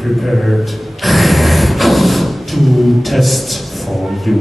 prepared to test for you.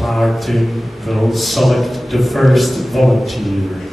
Martin will select the first volunteer.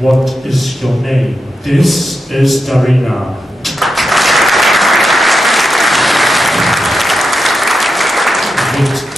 What is your name? This is Darina.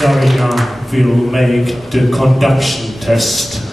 With now we'll make the conduction test.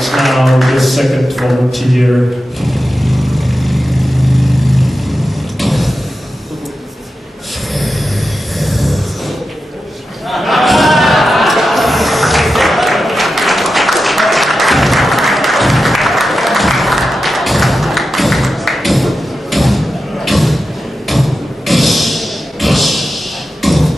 And now the second volunteer.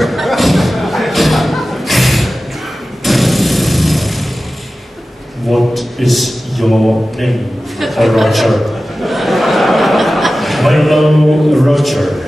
What is your name, Roger? Hello, Roger.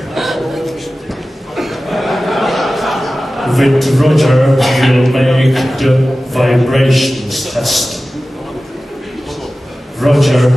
With Roger, we'll make the vibrations test. Roger,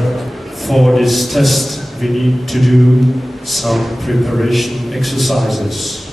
for this test, we need to do some preparation exercises.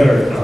Prepared now.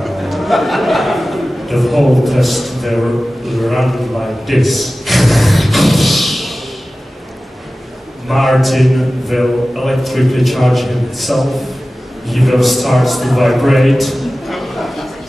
Uh, the whole test they will run like this. Martin will electrically charge himself. He will start to vibrate.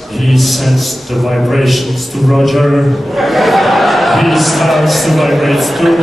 He sends the vibrations to Roger. He starts to vibrate too.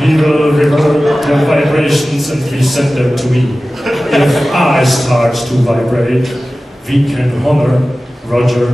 He will revert the vibrations and resend them to me. If I start to vibrate, we can honor Roger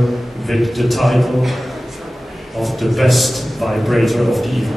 with the title of the best vibrator of the evening.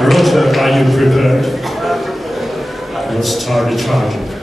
Roger, are you prepared? We'll start the charging.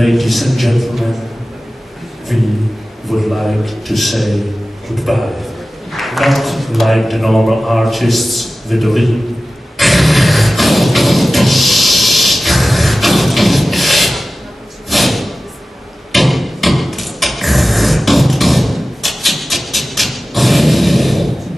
Ladies and gentlemen, we would like to say goodbye. Not like the normal artists with a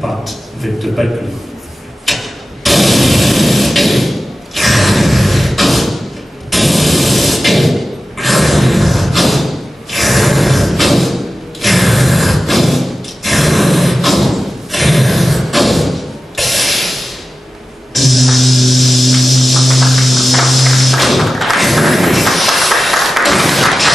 but with the background.